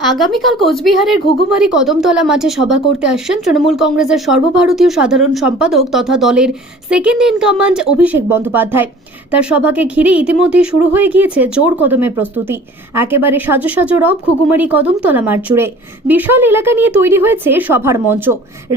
আগামীকাল কোচবিহারের ঘুঘুমারি কদমতলা মাঠে সভা করতে আসছেন তৃণমূল কংগ্রেসের সর্বভারতীয় সাধারণ সম্পাদক তথা দলের second in command Abhishek Bandyopadhyay. তার সভাকে ঘিরে ইতিমধ্যেই শুরু হয়ে গিয়েছে জোর কদমে প্রস্তুতি। একেবারে সাজো সাজো রব ঘুঘুমারি কদমতলা মাঠ জুড়ে। বিশাল এলাকা নিয়ে তৈরি হয়েছে সভার মঞ্চ।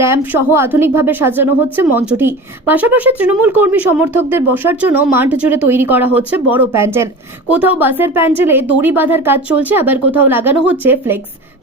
র্যাম্প সহ আধুনিকভাবে সাজানো হচ্ছে মঞ্চটি। পাশাপাশি তৃণমূল কর্মী সমর্থকদের বসার জন্য মাঠ জুড়ে তৈরি করা হচ্ছে বড় প্যান্ডেল। কোথাও বাসের প্যান্ডেলে দড়ি বাঁধার কাজ চলছে, আবার কোথাও লাগানো হচ্ছে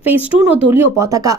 ফেস্টুন ও দলীয় পতাকা।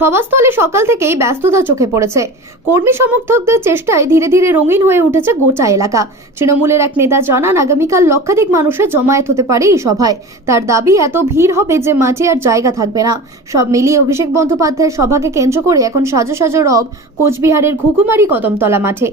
সভাস্থলে সকাল থেকেই ব্যস্ততা চোখে পড়েছে। কর্মী সমর্থকদের চেষ্টায় ধীরে ধীরে রঙিন হয়ে উঠেছে গোটা এলাকা। তৃণমূলের এক নেতা জানান, আগামীকাল লক্ষাধিক মানুষের জমায়েত হতে পারে এই সভায়। তার দাবি, এত ভিড় হবে যে মাঠে আর জায়গা থাকবে না। সব মিলিয়ে অভিষেক বন্দ্যোপাধ্যায়ের সভাকে কেন্দ্র করে এখন সাজো সাজো রব কোচবিহারের ঘুঘুমারি কদমতলা মাঠে।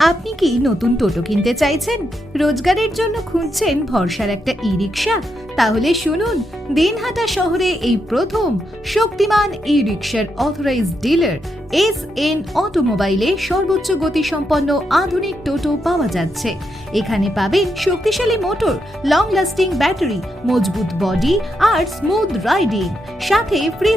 আপনি কি নতুন টোটো কিনতে চাইছেন? রোজগারের জন্য খুঁজছেন ভরসার একটা ই রিক্সা তাহলে শুনুন, দিনহাটা শহরে এই প্রথম শক্তিমান ই রিক্সার অথরাইজ ডিলার এস এন অটোমোবাইলে সর্বোচ্চ গতিসম্পন্ন আধুনিক টোটো পাওয়া যাচ্ছে। এখানে পাবেন শক্তিশালী মোটর লং লাস্টিং ব্যাটারি মজবুত বডি আর স্মুথ রাইডিং সাথে ফ্রি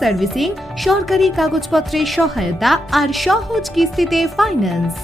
সার্ভিসিং সরকারি কাগজপত্রের সহায়তা আর সহজ কিস্তিতে ফাইন্যান্স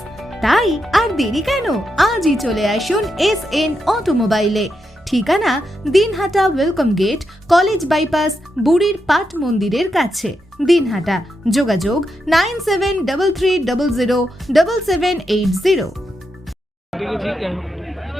তাই আর দেরি কেন? আজই চলে আসুন এস এন অটোমোবাইলে ঠিকানা Dinhata welcome gate, college bypass, বুড়ির পাট মন্দিরের কাছে। দিনহাটা, যোগাযোগ nine seven double three double zero double seven eight zero.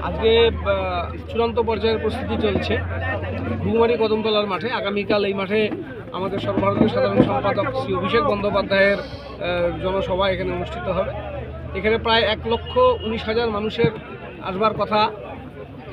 আজকে চূড়ান্ত পর্যায়ের প্রস্তুতি চলছে ঘুমারি কদমতলার মাঠে। আগামীকাল এই মাঠে আমাদের সর্বভারতীয় সাধারণ সম্পাদক শ্রী অভিষেক বন্দ্যোপাধ্যায়ের জনসভা এখানে অনুষ্ঠিত হবে। এখানে প্রায় এক লক্ষ উনিশ হাজার মানুষের আসবার কথা।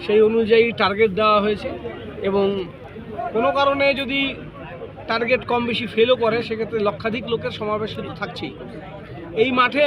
সেই অনুযায়ী টার্গেট দেওয়া হয়েছে এবং কোনো কারণে যদি টার্গেট কম বেশি ফেলও করে, সেক্ষেত্রে লক্ষাধিক লোকের সমাবেশ কিন্তু থাকছেই। এই মাঠে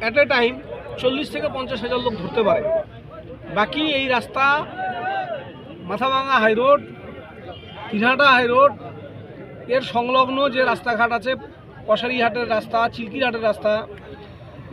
অ্যাট এ টাইম চল্লিশ থেকে পঞ্চাশ হাজার লোক ধরতে পারে। বাকি এই রাস্তা Mathabhanga high road Tinhata high রোডের সংলগ্ন যে রাস্তাঘাট আছে কসারিঘাটের রাস্তা, চিলকিরহাটের রাস্তা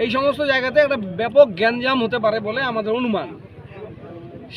এই সমস্ত জায়গাতে একটা ব্যাপক গ্যাঞ্জাম হতে পারে বলে আমাদের অনুমান।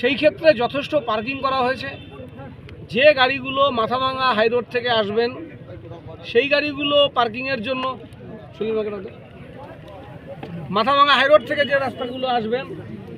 সেই ক্ষেত্রে যথেষ্ট পার্কিং করা হয়েছে। যে গাড়িগুলো মাথাভাঙা হাই রোড থেকে আসবেন, সেই গাড়িগুলো পার্কিংয়ের জন্য মাথাভাঙা হাই রোড থেকে যে রাস্তাগুলো আসবেন,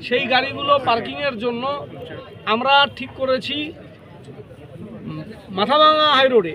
সেই গাড়িগুলো পার্কিংয়ের জন্য আমরা ঠিক করেছি মাথাভাঙা হাই রোডে।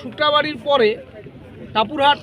শুক্রাবাড়ির পরে টাপুরহাট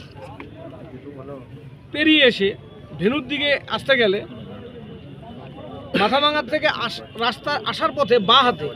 পেরিয়ে এসে ভেনুর দিকে আসতে গেলে মাথাভাঙার থেকে আস, রাস্তা আসার পথে বাঁ হাতে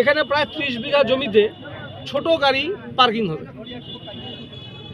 এখানে প্রায় ত্রিশ বিঘা জমিতে ছোট গাড়ি পার্কিং হবে।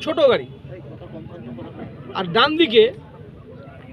ছোট গাড়ি। আর ডান দিকে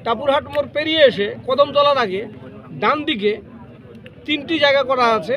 টাপুরহাট মোড় পেরিয়ে এসে কদমতলার আগে ডান দিকে তিনটি জায়গা করা আছে,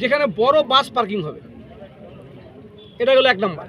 যেখানে বড় বাস পার্কিং হবে। এটা হলো এক নম্বর।